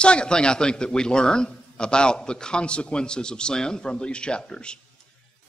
Second thing I think that we learn about the consequences of sin from these chapters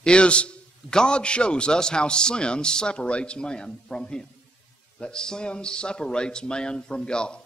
is God shows us how sin separates man from Him. That sin separates man from God.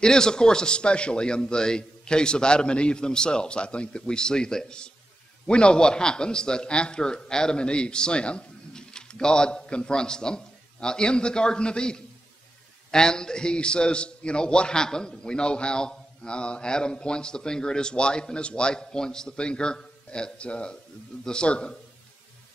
It is, of course, especially in the case of Adam and Eve themselves, I think, that we see this. We know what happens that after Adam and Eve sin, God confronts them uh, in the Garden of Eden. And he says, you know, what happened? We know how uh, Adam points the finger at his wife, and his wife points the finger at uh, the serpent.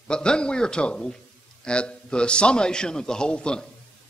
But then we are told at the summation of the whole thing,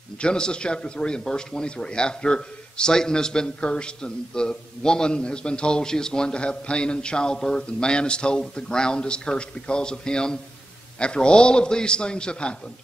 in Genesis chapter 3 and verse 23, after Satan has been cursed and the woman has been told she is going to have pain in childbirth, and man is told that the ground is cursed because of him, after all of these things have happened,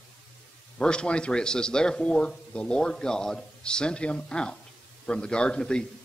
verse 23 it says, Therefore the Lord God sent him out from the Garden of Eden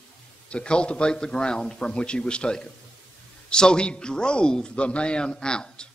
to cultivate the ground from which he was taken. So he drove the man out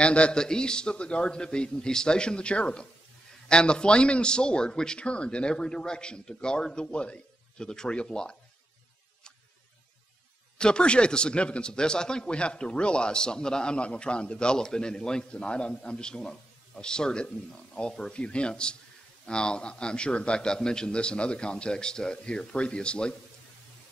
and at the east of the Garden of Eden, he stationed the cherubim and the flaming sword which turned in every direction to guard the way to the tree of life. To appreciate the significance of this, I think we have to realize something that I'm not going to try and develop in any length tonight. I'm, I'm just going to assert it and offer a few hints. Uh, I'm sure, in fact, I've mentioned this in other contexts uh, here previously.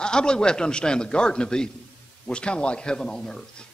I, believe we have to understand the Garden of Eden was kind of like heaven on earth.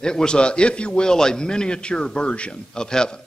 It was, a, if you will, a miniature version of heaven.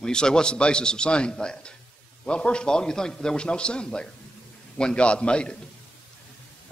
When you say, what's the basis of saying that? Well, first of all, you think there was no sin there when God made it.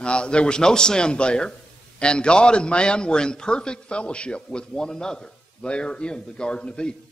Uh, there was no sin there, and God and man were in perfect fellowship with one another there in the Garden of Eden.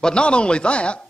But not only that,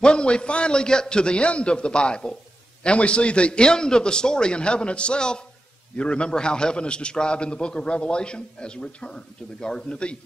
when we finally get to the end of the Bible and we see the end of the story in heaven itself, you remember how heaven is described in the book of Revelation? As a return to the Garden of Eden.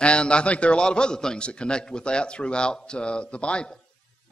And I think there are a lot of other things that connect with that throughout uh, the Bible.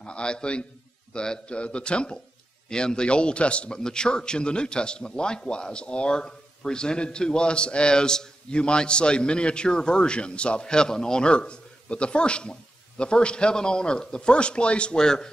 I think that uh, the temple in the Old Testament and the church in the New Testament likewise are presented to us as, you might say, miniature versions of heaven on earth. But the first one, the first heaven on earth, the first place where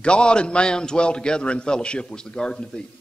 God and man dwell together in fellowship was the Garden of Eden.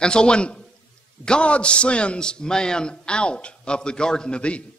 And so when God sends man out of the Garden of Eden,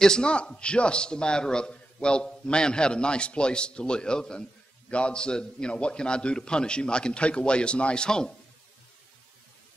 it's not just a matter of, well, man had a nice place to live, and God said, you know, what can I do to punish him? I can take away his nice home.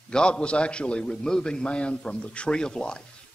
God was actually removing man from the tree of life,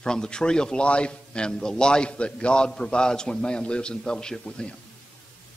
from the tree of life and the life that God provides when man lives in fellowship with him.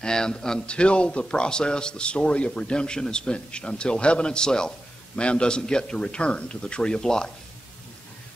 And until the process, the story of redemption is finished, until heaven itself man doesn't get to return to the tree of life.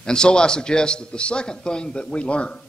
And so I suggest that the second thing that we learn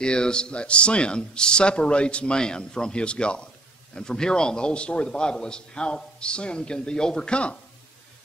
is that sin separates man from his God. And from here on, the whole story of the Bible is how sin can be overcome.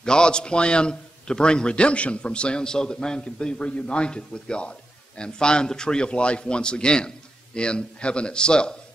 God's plan to bring redemption from sin so that man can be reunited with God and find the tree of life once again in heaven itself.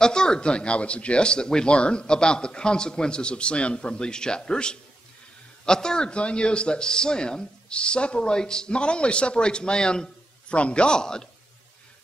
A third thing I would suggest that we learn about the consequences of sin from these chapters a third thing is that sin separates, not only separates man from God,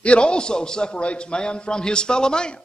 it also separates man from his fellow man.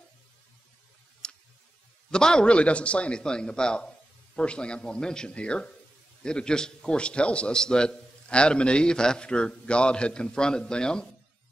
The Bible really doesn't say anything about first thing I'm going to mention here. It just, of course, tells us that Adam and Eve, after God had confronted them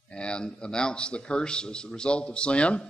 and announced the curse as a result of sin,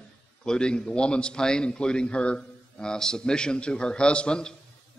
including the woman's pain, including her uh, submission to her husband,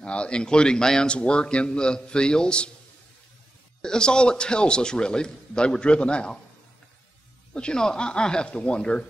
uh, including man's work in the fields. That's all it tells us, really. They were driven out. But you know, I, I have to wonder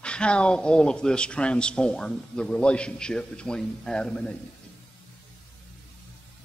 how all of this transformed the relationship between Adam and Eve.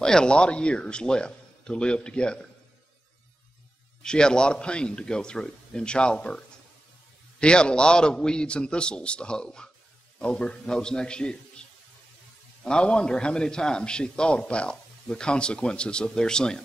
They had a lot of years left to live together. She had a lot of pain to go through in childbirth. He had a lot of weeds and thistles to hoe over those next years. And I wonder how many times she thought about the consequences of their sin.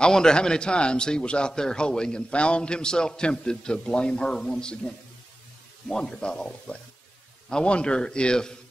I wonder how many times he was out there hoeing and found himself tempted to blame her once again. Wonder about all of that. I wonder if,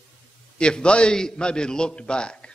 if they maybe looked back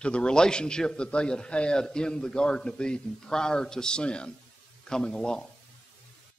to the relationship that they had had in the Garden of Eden prior to sin coming along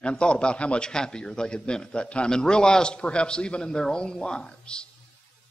and thought about how much happier they had been at that time and realized perhaps even in their own lives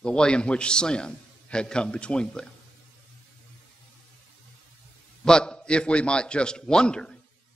the way in which sin had come between them. But if we might just wonder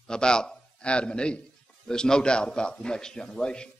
about Adam and Eve, there's no doubt about the next generation,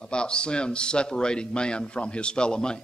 about sin separating man from his fellow man.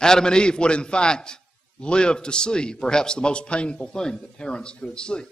Adam and Eve would, in fact, live to see perhaps the most painful thing that parents could see.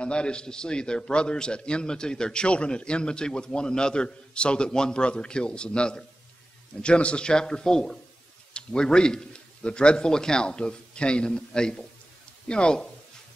And that is to see their brothers at enmity, their children at enmity with one another, so that one brother kills another. In Genesis chapter 4, we read the dreadful account of Cain and Abel. You know,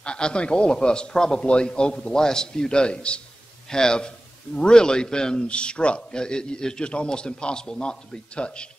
I think all of us probably over the last few days have really been struck. it's just almost impossible not to be touched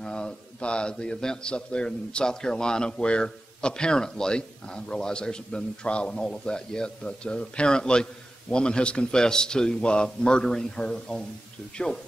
uh, by the events up there in South Carolina where apparently, I realize there hasn't been trial and all of that yet, but uh, apparently woman has confessed to uh, murdering her own two children.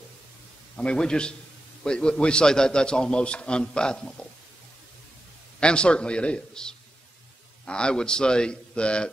I mean, we just, we, we say that that's almost unfathomable. And certainly it is. I would say that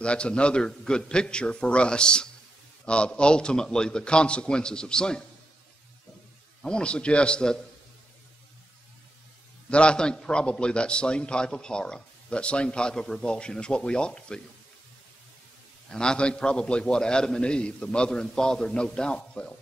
that's another good picture for us of ultimately the consequences of sin. I want to suggest that that I think probably that same type of horror, that same type of revulsion is what we ought to feel. And I think probably what Adam and Eve, the mother and father, no doubt felt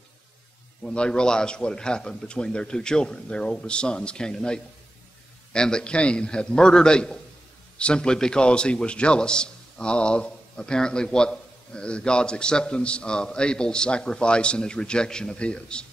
when they realized what had happened between their two children, their oldest sons, Cain and Abel. And that Cain had murdered Abel simply because he was jealous of apparently what uh, God's acceptance of Abel's sacrifice and his rejection of his.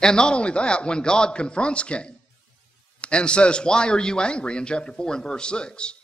And not only that, when God confronts Cain and says, Why are you angry? in chapter 4 and verse 6.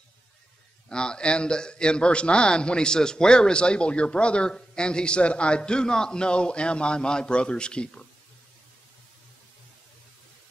Uh, and in verse 9, when he says, Where is Abel your brother? And he said, I do not know, am I my brother's keeper?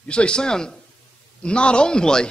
You see, sin not only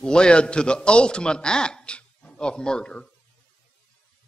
led to the ultimate act of murder,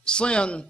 sin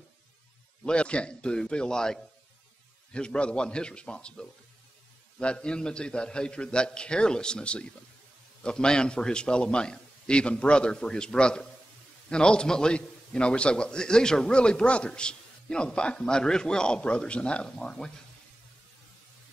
led Cain to feel like his brother wasn't his responsibility. That enmity, that hatred, that carelessness, even, of man for his fellow man, even brother for his brother. And ultimately, you know, we say, well, these are really brothers. You know, the fact of the matter is, we're all brothers in Adam, aren't we?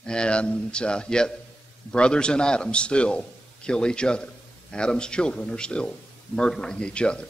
And uh, yet, brothers in Adam still kill each other. Adam's children are still murdering each other.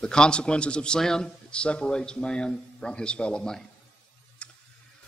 The consequences of sin, it separates man from his fellow man.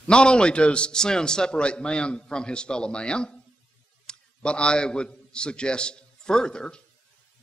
Not only does sin separate man from his fellow man, but I would suggest further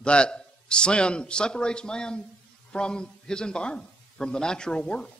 that sin separates man from his environment, from the natural world.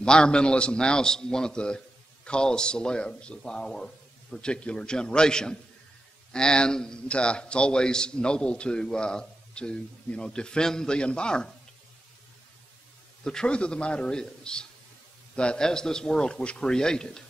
Environmentalism now is one of the cause celebs of our particular generation. And uh, it's always noble to, uh, to you know, defend the environment. The truth of the matter is that as this world was created,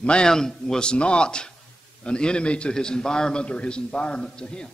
man was not an enemy to his environment or his environment to him.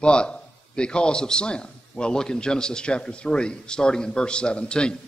But because of sin, well, look in Genesis chapter 3, starting in verse 17,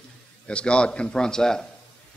as God confronts Adam.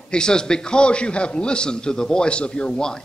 He says, Because you have listened to the voice of your wife,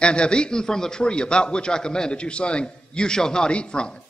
and have eaten from the tree about which I commanded you, saying, You shall not eat from it.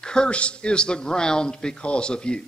Cursed is the ground because of you.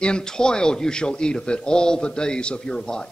In toil you shall eat of it all the days of your life.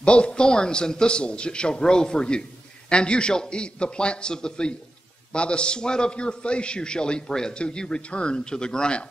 Both thorns and thistles it shall grow for you, and you shall eat the plants of the field. By the sweat of your face you shall eat bread till you return to the ground.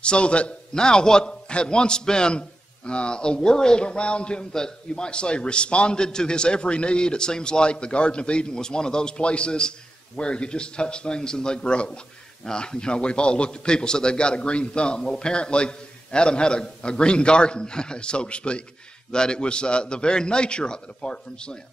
So that now what had once been uh, a world around him that you might say responded to his every need. It seems like the Garden of Eden was one of those places where you just touch things and they grow. Uh, you know, we've all looked at people said they've got a green thumb. Well, apparently Adam had a, a green garden, so to speak. That it was uh, the very nature of it, apart from sin,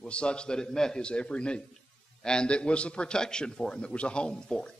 was such that it met his every need, and it was a protection for him. It was a home for him.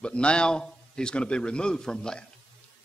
But now he's going to be removed from that.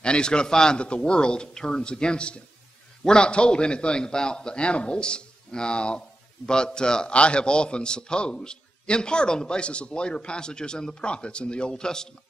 And he's going to find that the world turns against him. We're not told anything about the animals, uh, but uh, I have often supposed, in part on the basis of later passages in the prophets in the Old Testament,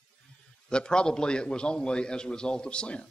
that probably it was only as a result of sin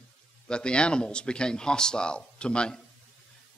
that the animals became hostile to man.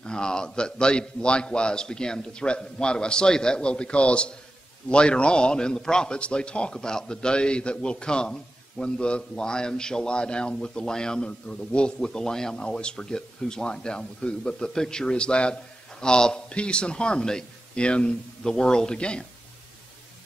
Uh, that they likewise began to threaten him. Why do I say that? Well, because later on in the prophets they talk about the day that will come when the lion shall lie down with the lamb or, the wolf with the lamb. I always forget who's lying down with who, but the picture is that of peace and harmony in the world again.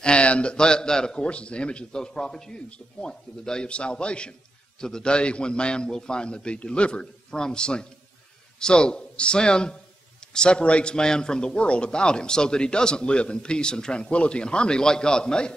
And that, that, of course, is the image that those prophets used to point to the day of salvation, to the day when man will finally be delivered from sin. So, sin separates man from the world about him so that he doesn't live in peace and tranquility and harmony like God made.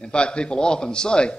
In fact, people often say,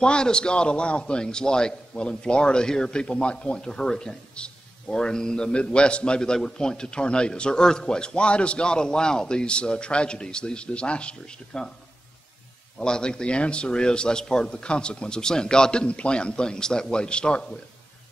why does God allow things like, well, in Florida here, people might point to hurricanes, or in the Midwest, maybe they would point to tornadoes or earthquakes. Why does God allow these uh, tragedies, these disasters to come? Well, I think the answer is that's part of the consequence of sin. God didn't plan things that way to start with.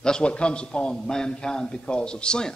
That's what comes upon mankind because of sin.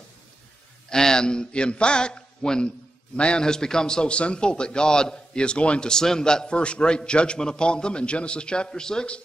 And in fact, when man has become so sinful that God is going to send that first great judgment upon them in Genesis chapter 6,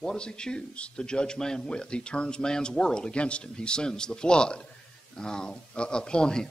what does he choose to judge man with? He turns man's world against him. He sends the flood uh, upon him.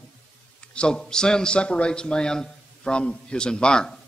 So sin separates man from his environment.